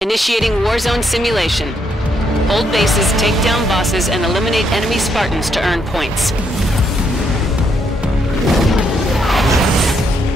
Initiating Warzone simulation. Hold bases, take down bosses, and eliminate enemy Spartans to earn points.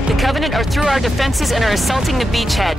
The Covenant are through our defenses and are assaulting the beachhead.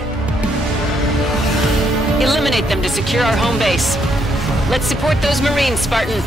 Eliminate them to secure our home base. Let's support those Marines, Spartan.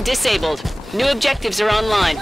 Disabled. New objectives are online.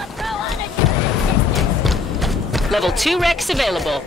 Level 2 REQs available.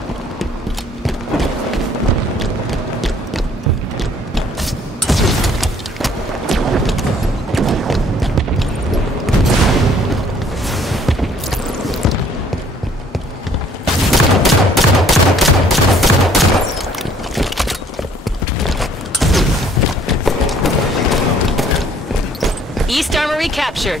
East Armory captured.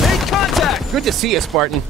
Made contact! Good to see you, Spartan.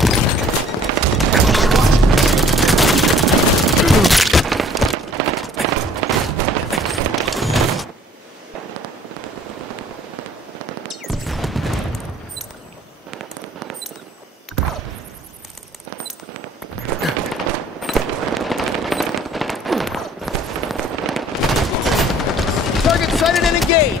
Up.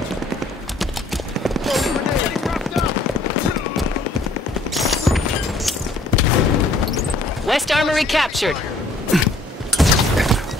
West Armory captured.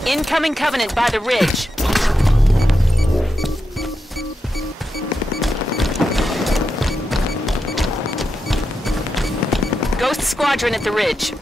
Incoming Covenant by the ridge. Ghost Squadron at the ridge.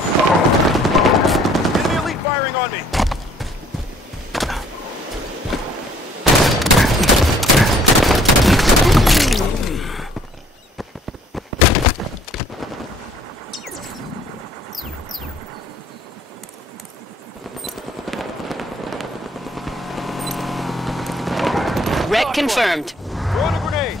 Confirmed. Throwing a grenade.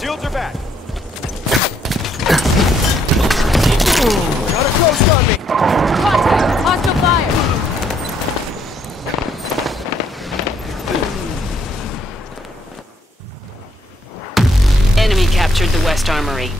Shields are back. Got a ghost on me. Contact. Hostile fire. Enemy captured the West Armory.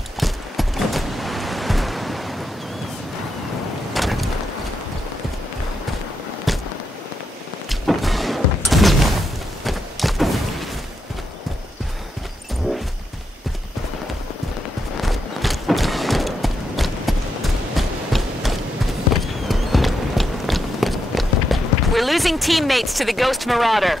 We're losing teammates to the Ghost Marauder.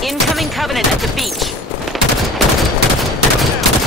Incoming Covenant at the beach.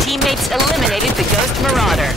Teammates eliminated the Ghost Marauder.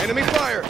Enemy fire.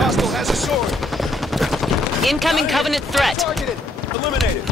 Hostile has a sword. Incoming Covenant threat. Targeted. Eliminated.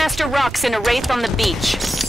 Tankmaster rocks in a wraith on the beach.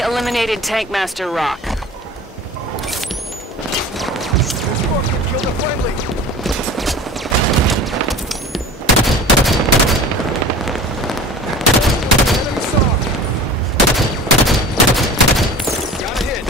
Eliminated Tankmaster Rock. Scorpion killed a friendly! Enemy saw! Got a hit!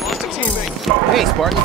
Lost a teammate! Hey, Spartan.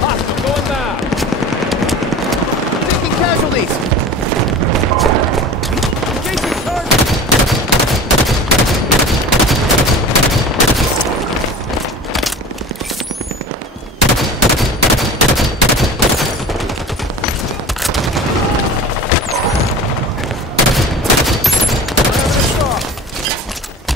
Hostile going down! Taking casualties. Engaging target! Having a shot!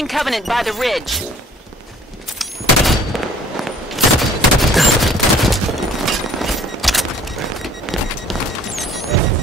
Incoming Covenant by the ridge.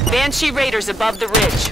Banshee Raiders above the ridge.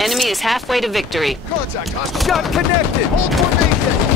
Enemy is halfway to victory. Contact! Shot connected! Hold formation!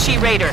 Banshee Raider.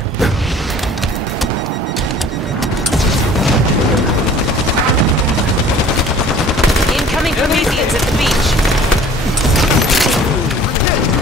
Incoming Prometheans at the beach.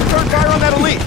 Return fire on that elite!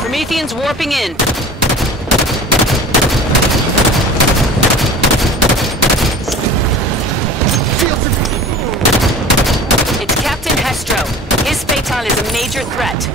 Prometheans warping in. Shields are... It's Captain Hestro. His Phaeton is a major threat.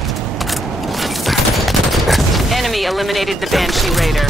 Enemy eliminated the Banshee Raider.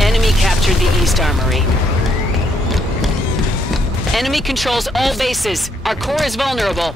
Enemy captured the East Armory. Enemy controls all bases. Our core is vulnerable.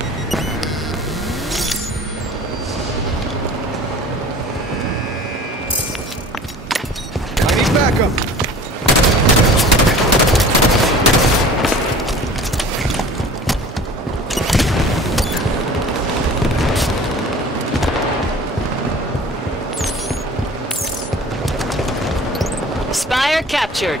Captured.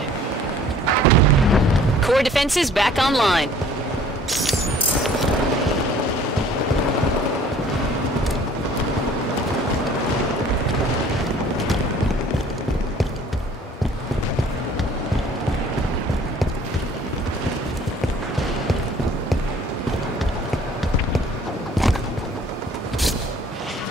Core defenses back online.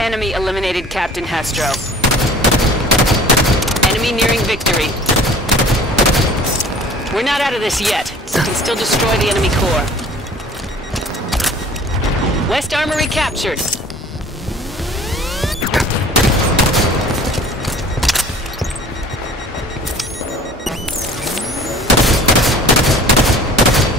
Enemy eliminated Captain Hestro. Enemy nearing victory. We're not out of this yet. We can still destroy the enemy core. West Armory captured.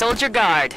Soldier guard.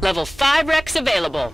Level 5 REQs available.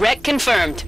Wreck confirmed.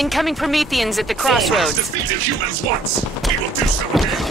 Incoming Prometheans at the crossroads. defeated humans once. We will do so again.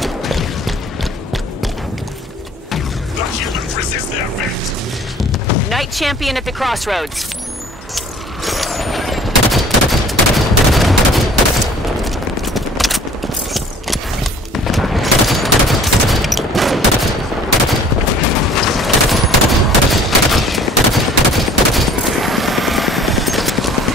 The humans resist their fate. Knight Champion at the crossroads.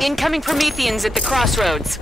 Incoming Prometheans at the crossroads.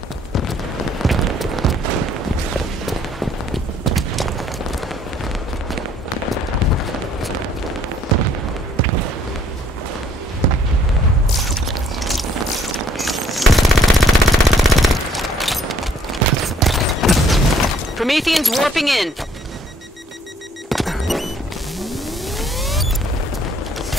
Prometheans warping in.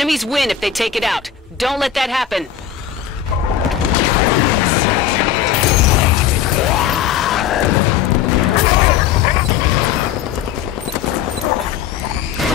Enemies win if they take it out. Don't let that happen.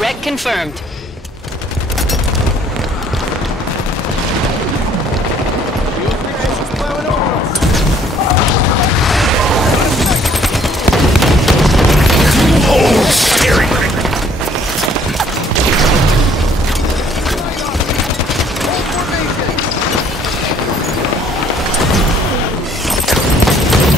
Wreck confirmed.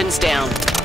Weapons down.